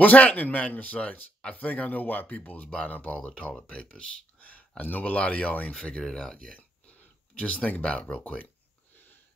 What's happening, Magnusites? I think I know why people is buying up all the toilet papers. I know a lot of y'all ain't figured it out yet. Just think about it real quick.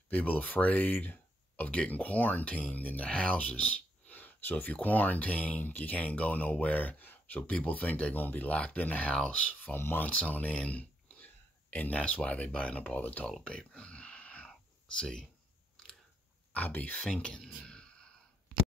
People afraid of getting quarantined in their houses. So if you're quarantined, you can't go nowhere. So people think they're going to be locked in the house for months on end. And that's why they're buying up all the toilet paper. See, I be thinking.